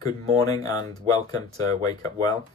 Good morning and welcome to Wake Up Well.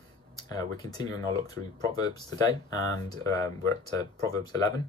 Uh, we're continuing our look through Proverbs today, and um, we're at uh, Proverbs 11,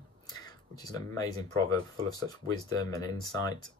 which is an amazing proverb full of such wisdom and insight.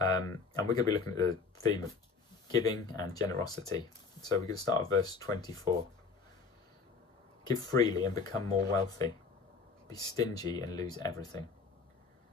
Um, and we're going to be looking at the theme of giving and generosity. So we're going to start at verse 24. Give freely and become more wealthy. Be stingy and lose everything.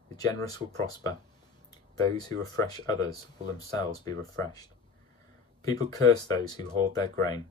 The generous will prosper. Those who refresh others will themselves be refreshed. People curse those who hoard their grain,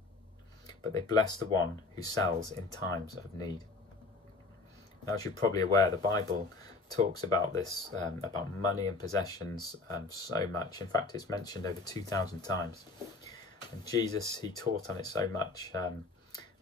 but they bless the one who sells in times of need. Now, as you're probably aware, the Bible talks about this, um, about money and possessions, um, so much. In fact, it's mentioned over 2,000 times. And Jesus, he taught on it so much. Um,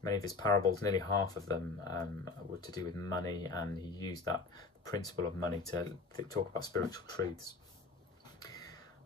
many of his parables, nearly half of them, um, were to do with money, and he used that principle of money to talk about spiritual truths.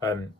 Um,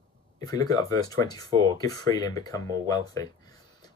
if we look at that verse 24, give freely and become more wealthy.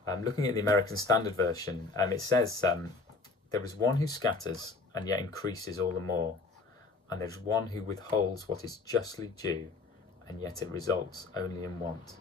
Um, looking at the American Standard Version, um, it says, um, There is one who scatters and yet increases all the more, and there's one who withholds what is justly due, and yet it results only in want.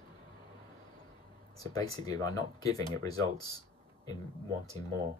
So basically, by not giving, it results in wanting more.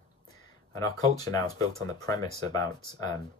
And our culture now is built on the premise about um,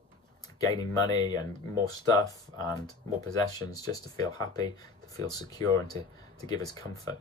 gaining money and more stuff and more possessions just to feel happy, to feel secure, and to, to give us comfort.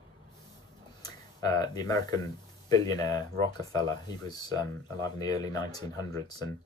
Uh, the American billionaire Rockefeller, he was um, alive in the early 1900s and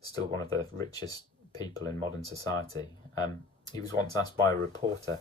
still one of the richest people in modern society. Um, he was once asked by a reporter,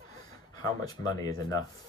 How much money is enough?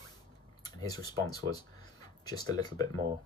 And his response was, Just a little bit more.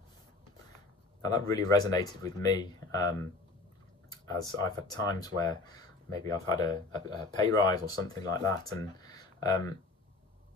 Now that really resonated with me um, as I've had times where maybe I've had a, a, a pay rise or something like that, and um,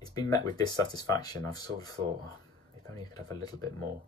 it's been met with dissatisfaction. I've sort of thought, oh, if only I could have a little bit more.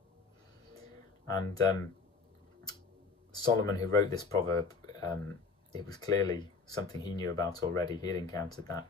And um, Solomon, who wrote this proverb, um, it was clearly something he knew about already. He had encountered that,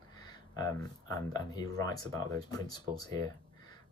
um, and and he writes about those principles here.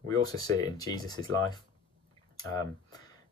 We also see it in Jesus's life. Um,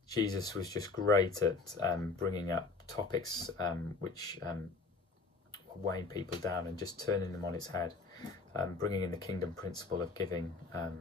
Jesus was just great at um, bringing up topics um, which um, weighing people down and just turning them on its head. Um, bringing in the kingdom principle of giving um,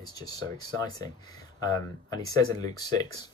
is just so exciting. Um, and he says in Luke 6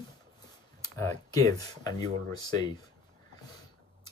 uh, Give and you will receive.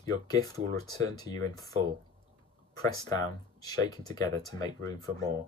Your gift will return to you in full, pressed down, shaken together to make room for more,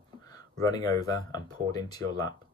running over and poured into your lap.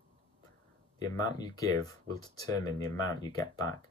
The amount you give will determine the amount you get back.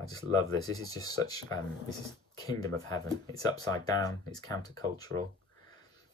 I just love this. This is just such, um, this is kingdom of heaven. It's upside down, it's countercultural.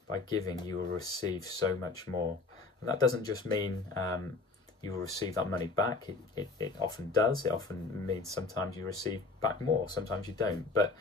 By giving, you will receive so much more. And that doesn't just mean um, you will receive that money back. It, it, it often does. It often means sometimes you receive back more, sometimes you don't. But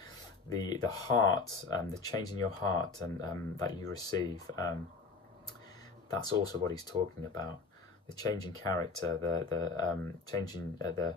the the heart, um, the change in your heart and um, that you receive, um, that's also what he's talking about the change in character, the the um, changing uh, the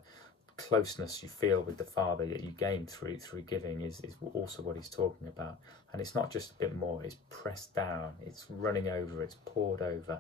closeness you feel with the Father that you gain through through giving is, is also what he's talking about. And it's not just a bit more; it's pressed down, it's running over, it's poured over.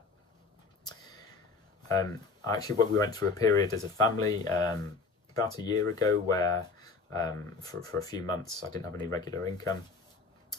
Um, actually, we went through a period as a family um, about a year ago where um, for for a few months I didn't have any regular income.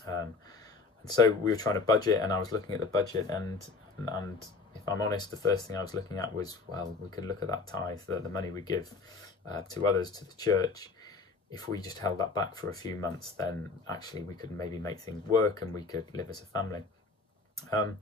Um, and so we were trying to budget, and I was looking at the budget, and and if I'm honest, the first thing I was looking at was, well, we could look at that tithe, the, the money we give uh, to others, to the church. If we just held that back for a few months, then actually we could maybe make things work and we could live as a family. Um,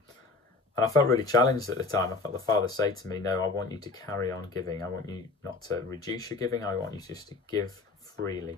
and I felt really challenged at the time. I felt the Father say to me, No, I want you to carry on giving. I want you not to reduce your giving. I want you just to give freely,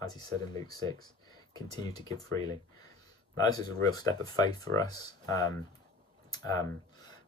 as he said in Luke 6. Continue to give freely. Now, this is a real step of faith for us. Um, um,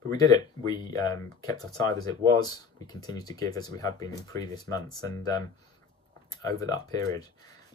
but we did it. We um, kept our tithe as it was. We continued to give as we had been in previous months. And um, over that period,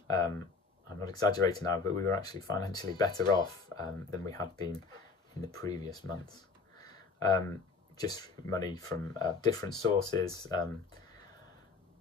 um, I'm not exaggerating now, but we were actually financially better off um, than we had been in the previous months. Um, just money from uh, different sources. Um,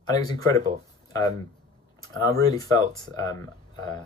and it was incredible. and I really felt uh,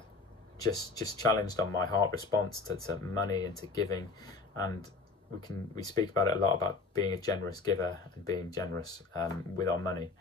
just just challenged on my heart response to, to money and to giving and we can we speak about it a lot about being a generous giver and being generous um, with our money.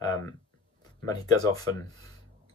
Um, money does often.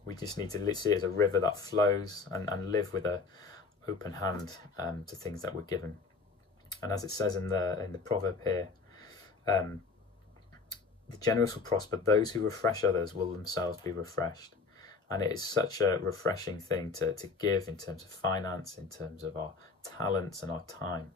We just need to see it as a river that flows and, and live with a open hand um, to things that we're given. And as it says in the in the proverb here, um, the generous will prosper. Those who refresh others will themselves be refreshed. And it is such a refreshing thing to, to give in terms of finance, in terms of our talents and our time.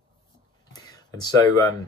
And so um,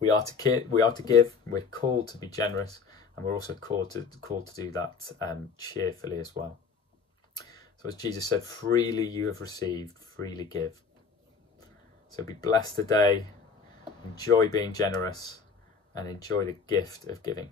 we are to ki- we are to give. We're called to be generous, and we're also called to called to do that um, cheerfully as well. So as Jesus said, freely you have received, freely give. So be blessed today. Enjoy being generous, and enjoy the gift of giving.